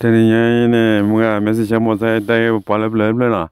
တနင်္ဂနွေနေ့မက message မဆိုင်တဲ့ပေါ်လပလပလနော်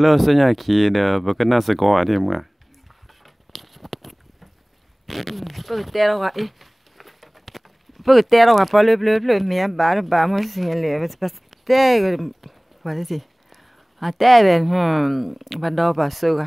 လောစညာခီတဲ့ဘကနစကောအတယ်မကပုတ်တဲတော့ကအေးပုတ်တဲတော့ကပေါ်လပလပလမြန်ဘာဘာမစင်လေဘတ်တဲဘာလဲစီအတဲပဲဟွန်းဘာတော့ပါဆိုက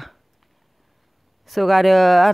ဆိုကရအ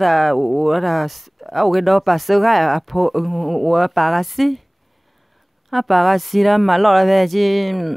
아빠가 싫은 말로 해야지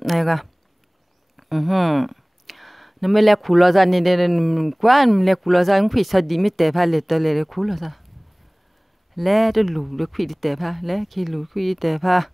내가 음 너무래 굴러서 니네는 관래 굴러서 응 피서 님이 때발 랬더래 굴러서 레도 루르 퀴디 때파 레 키루 퀴디 때파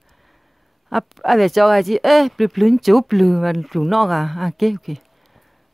아 아베 저가지 에 블블른 조 블루만 루너가 아게 오케이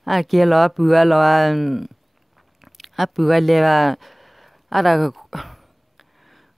아게 러 부아 러아 부아 레와 아라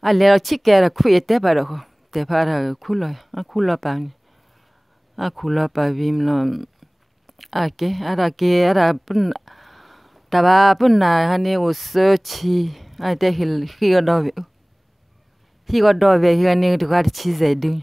아 레로 치게 라 퀴에 때바라고 ပူလောအပူလေပါအရာအလေချစ်ကဲခွိတဲပါတော့တဲဖာခုလောအခုလောပါအခုလောပါဗီမလောအကေအရာကေအရာပွန်းတဘာပွန်းနာဟနေကိုစချီအတဲ့ဟီဟီကတော့ဟီကတော့ပဲဟီကနေတကားချီစေဒင်း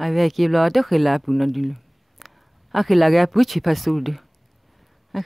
အဝဲကေလောတခေလာပူနဒီလအခလာကပူချီဖဆူဒအ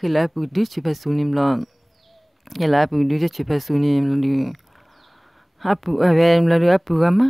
အပူအဝဲမလောအပူကမ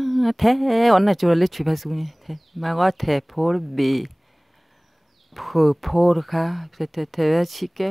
ထဲအနချိုလေချီဖဆူနိထဲမကထဲဖိုးဘေဖိုးဖိုးခါတဲ့တဲ့ချီကဲ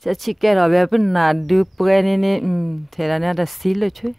ချက်ချီကဲတော့ပဲပနာဒူပွဲနေနေထဲရနေတာစီလချွေ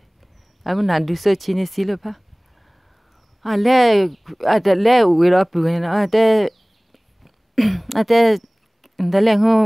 အမနာဒူစချီနေစီလပါအလဲအတလဲဝေတော့ပူနေအတဲ့အတဲ့ဒလဲဟို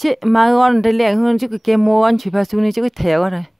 ချစ်မာဂွန်ဒလဲဟိုချစ်ကေမောန်ချီပါဆူနေချစ်ထဲရောတယ်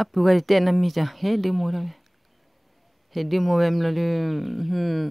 အပူကတဲ့နမီချာဟဲဒီမိုရပဲဟဲဒီမိုဝဲမလို့ဟွန်း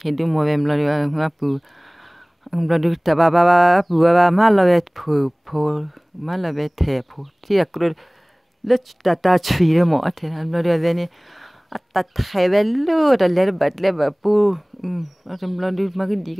ဟဲဒီမိုဝဲမလို့ငါပူအမ်ဘဒူတဘာဘာပူဘာမလာပဲဖူဖူမလာပဲထဲဖူတီကရလက်တတာချီရမောအထဲအမ်ဘဒူဝဲနေအတတ်ခဲဝဲလို့တလဲဘတ်လဲဘပူအမ်အမ်ဘဒူမကဒီ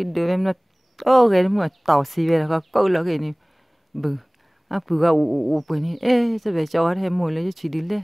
အပူကအိုအိုပွင့်နေအဲစပဲကြောက်ရတဲ့မို့လေချီဒီလေ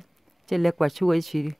ကျလက်ကချွေးချီဒီ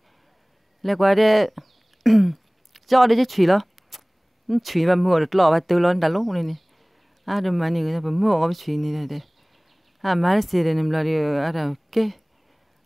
လက်ကတဲ့ကြောက်တဲ့ချီလားချီမမို့တော့ဘာတူလွန်တလုံးနေနေအာဒမနီကဘမို့ကချီနေတယ်အာမရစီရနေမလားအာဒါကဲ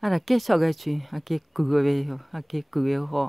အာဒါကဲချောက်ကချီအကဲကူရပဲဟောအကဲကူရဟော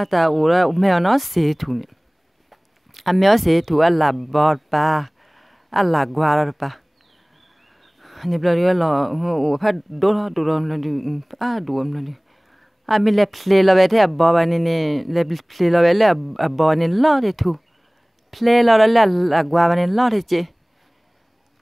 အတာဦးရမေနော်စေထူနေအမေစေထူအလာဘောပါအလာဂွာရပါ နေဘလရလောဟိုဖတ်ဒိုဒိုရမ်လဒီအာဒိုမ်လဒီအမီလက်ဖလေလဝဲတဲ့ဘောဘနေနေလက်ဖလေလဝဲလက်ဘောနေလော်တဲ့သူဖလေလော်လက်အကွာဘနေလော်တဲ့ချေ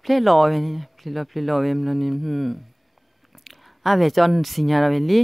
ဖလေလော်ဝဲနေဖလေလော်ဖလေလော်ဝဲမလို့နေဟွန်းအဝဲချွန်စင်ညာရဝဲလီ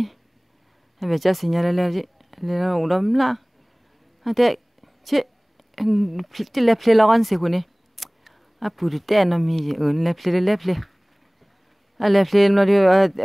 အဝဲချစင်ညာလဲလဲလေလောဦးတော့မလားတဲ့ချေဖလေလက်ဖလေလော်ကန်စေခုနေအပူတဲ့နမီအွန်းလက်ဖလေလက်ဖလေ အလက်ဖလေမလို့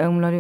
အမလို့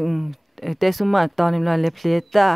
တဲဆုမတော်နေလို့လက်ဖလေတာ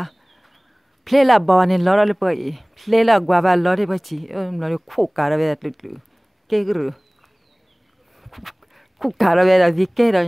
ဖလေလာဘောနေလော်ရလပေါ်ဖလေလာကွာဘာလော်ရပချီအမလို့ခုကာရပဲတူတူကေဂရခုကာရပဲဒီကေရ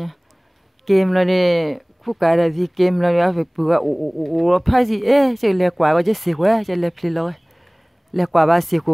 ကေမလို့နေခုကာရဒီကေမလို့ရဖပူကအိုအိုအိုဖာစီအဲကျလေကွာကကျစီခွဲကျလေဖလေလောလေကွာဘာစီကူ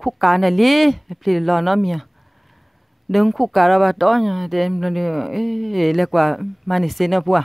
คุกการน่ะลีพลีลอน้อมีดึงคุกการบาดอนเดมนี่เอเรียกว่ามานี่เซนะปัว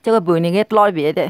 เจ้าบุญนี่เก็ตลอยเบียเด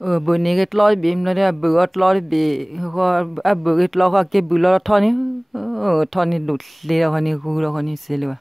เออบุญนี่เก็ตลอยเบีมแล้วเนี่ยบื่ก็ลอยเบียก็อะบุญก็ลอยก็เก็บบุญลอยทอนี่เออทอนี่ดุดเลยแล้วคนนี้ฮูแล้วคนนี้เซเลยวะ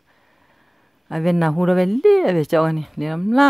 อะเวนน่ะฮูรล้วเวลีอะเวเจ้าคนนี้เนี่ยมละ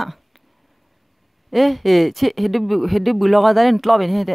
เอ๊ะเฮ้ชิเฮ็ดบุเฮ็ดบุลอยก็ได้ลอยเบียเด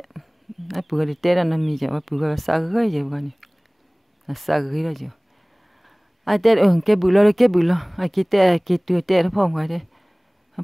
apuga litera namiya sa basagaya la asagila Ai ater un ke bulo ke bulo. Akite akitu ter pom gare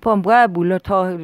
pom bua bulo tho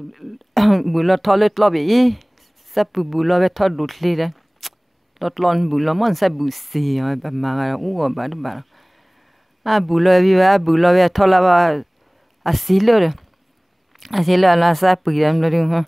bulo tho le tlobe i. Sapu bulo ve tho dutlira totlon bulo mon sa busi ma u ba ba a bulo bi ba bulo ve tho la ba asilo re. Asilo ala sa pu yam lo ri ha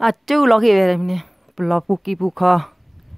atu lo ve be ni ลอบอีสับบุลเวทอดุดเลยเลยลดลอนบุลมันสับบุสีแบบมาอู้บาดบาอ่ะบุลวิวะบุลเวทอละว่าอาศิลเลยอาศิลละสับปุยมเลยฮะอ่ะจูล็อกเวเนี่ยบลปุกิปุคอ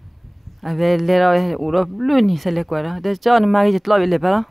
အဘယ်လေတော့ဦးတော့လူနီစလေကွာတဲ့ကြောင်းမကြီးတလို့လေပါလား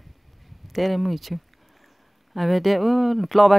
တဲရမှုချူ a ve de o lo ba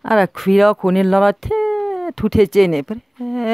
to lo ne ba bu lo ba tho si lo cho a ve na ma si na bu a de e ma de si a ke cho ni ke ka ke ba ke le si pho de ke ba ke o ba ni si a da ke tu ra ba ni ke si pho ne ho a da mi kri lo ko ne hm a da kri lo ko ne lo lo te tu te je ne pre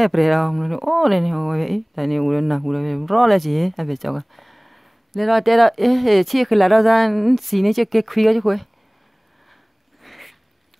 pre ra o le ne o ve da ni u lo na u lo ro le ji a ve cho ka လေတော့တဲ့တော့အေးချီခလာတော့ဇန်စီနေချက်ကခွေရခွေ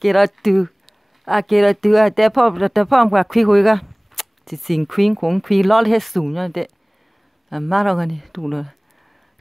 ကေရတူအကေရတူအတဲ့ဖော့တဲ့ဖော့ကခွေခွေကဒီစင်ခွင်းခုံခွေလော်ဟဲဆူညတဲ့အမရောကနေတူလို့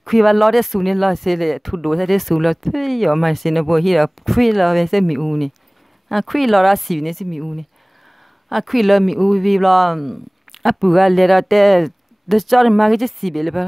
ခွေပါလော်တဲ့ဆူနေလော်စေလေထူဒိုတဲ့ဆူလော်သွေးရောမစင်ဘောဟီရခွေလော်ပဲစမီဦးနေ အခွေလော်ရစီနေစမီဦးနေအခွေလော်မီဦးဗီလောအပူကလေတော့တဲ့ the story magazine စီပဲလေပါ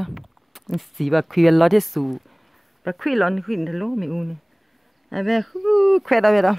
စီပါခွေလော်တဲ့ဆူပခွေလော်ခွေနလို့မီဦးနေအဘခုခွဲတော့ရတော့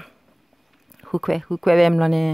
ခုခွဲခုခွဲပဲမလို့နေ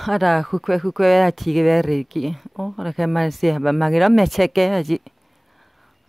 ဟာဒါခုခွဲခုခွဲတီကပဲရေကီအော်ရခဲမစီဘာမဂရမဲချက်ကဲအကြီး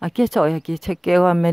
အကေချောရကေချက်ကဲဝမဲ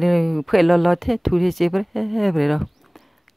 ဖွေလော်လော်တဲ့ထူရစီပဲဘယ်တော့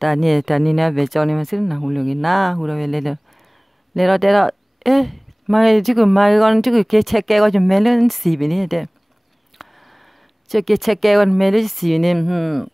တာနေတာနီနာပဲကြောင်းနေမစနာဟူလို့နာဟူတော့ပဲလေလေတော့တဲ့တော့အဲမကြီးကမကြီးကကြီးကေချက်ကဲကမဲလန်းစီပဲနေတဲ့ cheque cheque on mele sine hm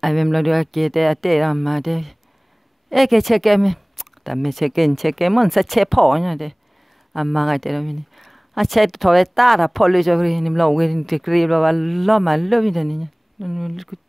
avem lo de que te te ma de e que cheque me ta me cheque cheque mon sa che po nya de amma ga te lo mini a che to e ta ra po le jo ri nim lo we de kri lo ba lo ma lo mi de ni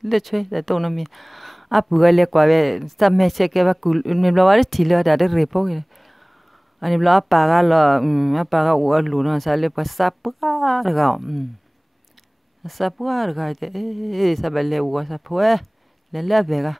le che de to no mi a pu ga le kwa ve sa me cheque ba kul nim lo ba ri da de repo ge. Ani lo apaga lo mm, apaga u lu no sa le pa sa pa ga mm. Sapua ga de e eh, sa belle u sa pue le le vega.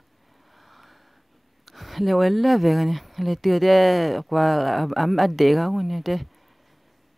Le we le vega ne, le tu de, kwa, am a de ga ne, de.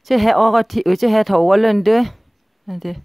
Che he o ga ti, che he tho wa len de de eh.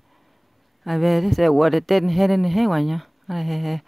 a ve se wa de ten, he ne, he wa nya a he he.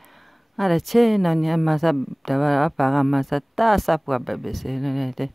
A de che na nya ma sa da ba pa ga ma sa ta sa pua be be se ne de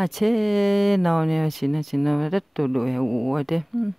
a che na ne chi ne chi ne de tu lu e u de hmm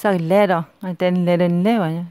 ဆောက်လဲတော့အတန်လဲလဲပါညာ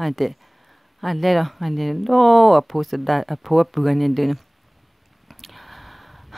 အတဲ့အလဲတော့အနေတော့အဖိုးစဒအဖိုးပူကနေတယ်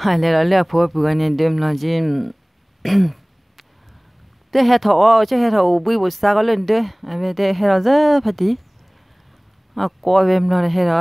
ဟာလဲတော့လဲအဖိုးပူကနေတယ်မလားချင်းတဲ့ဟဲ့တော့ချဲဟဲ့တော့ဘွေးဘစားကလည်းတဲ့ အမေတဲ့ဟဲ့တော့ဇဖတီအကောဝဲမလို့ဟဲ့တော့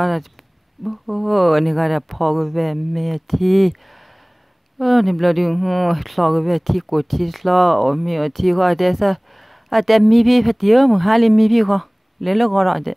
ဘောနေကြတဲ့ဖော်ကပဲမေတီအော်နေဘလဒင်းဟောလောကပဲတီကိုတီလောအမေတီခေါ်တဲ့စားအတဲမီပြီးဖတီမဟာလီမီပြီးခေါ်လဲလောကောရတဲ့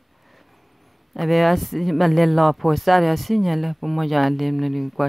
အဘေအမလဲလောဖို့စားရစညလဲပမကြလဲမလို့ကွာ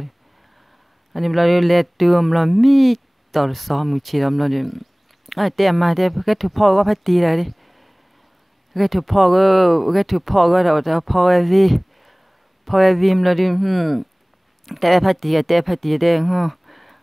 အနိဘလာလဲတူမလမီတော်စောမှုချီရမလို့အတဲမတဲ့ကထဖောကဖတီရတယ် ရထဖော်ရထဖော်ရတော့ဖော်ဝီဖော်ဝီမလို့ဒီဟွန်းတဲဖတ်တီတဲဖတ်တီတဲ့ဟွန်း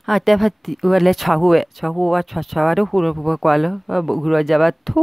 ဟာတဲဖတ်တီဝလဲချွာဟုဝဲချွာဟုဝါချွာချွာတော့ဟူရဘကွာလဘဂူရကြပါထူ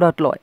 ဒေါတ်လို့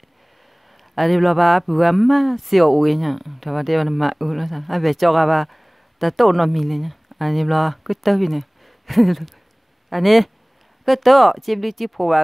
အဒီလဘာဘူအမစီအိုဝင်းညာဒါပါတဲ့မဦးလားအဘကြောကပါတတော့နော်မီလင်းညာအဒီလကွတ်တော့ပြီနေအနေကတော့ချစ်လူချစ်ဖွာ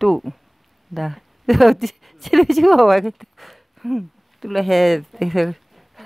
တူဒါ Tirou de rua. Tu le é.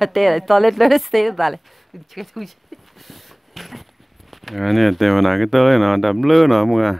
Até toilet le sei dale. Nè, tèo nà cái tơi nó đậm lư nó mua à.